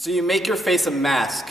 So you make your face a mask.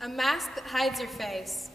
A mask that hides your face.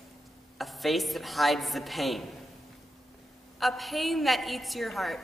A face that hides the pain. A pain that eats your heart.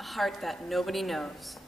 A heart that nobody knows.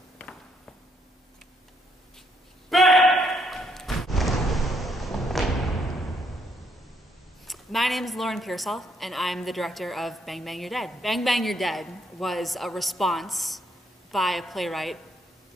My name is Lauren Pearsall, and I'm the director of Bang Bang You're Dead. Bang Bang You're Dead was a response by a playwright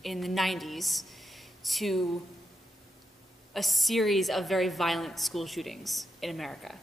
in the 90s to a series of very violent school shootings in America.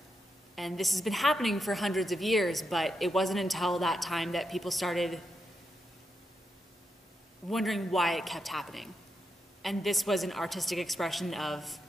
And this has been happening for hundreds of years, but it wasn't until that time that people started wondering why it kept happening. And this was an artistic expression of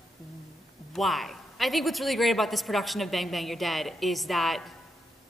why. I think what's really great about this production of Bang Bang You're Dead is that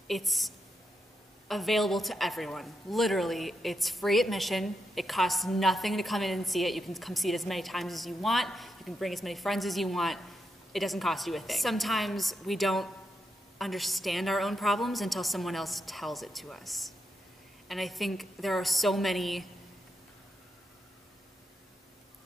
it's available to everyone. Literally, it's free admission. It costs nothing to come in and see it. You can come see it as many times as you want. You can bring as many friends as you want. It doesn't cost you a thing. Sometimes we don't understand our own problems until someone else tells it to us. And I think there are so many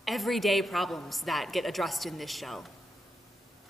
everyday problems that get addressed in this show.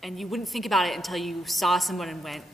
And you wouldn't think about it until you saw someone and went,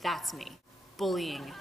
that's me. Bullying,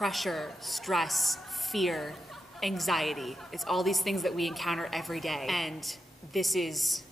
pressure, stress, fear, anxiety. It's all these things that we encounter every day. And this is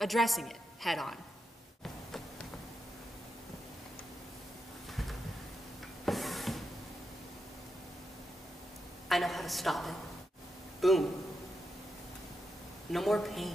addressing it head on. I know how to stop it. Boom. No more pain.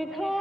with her.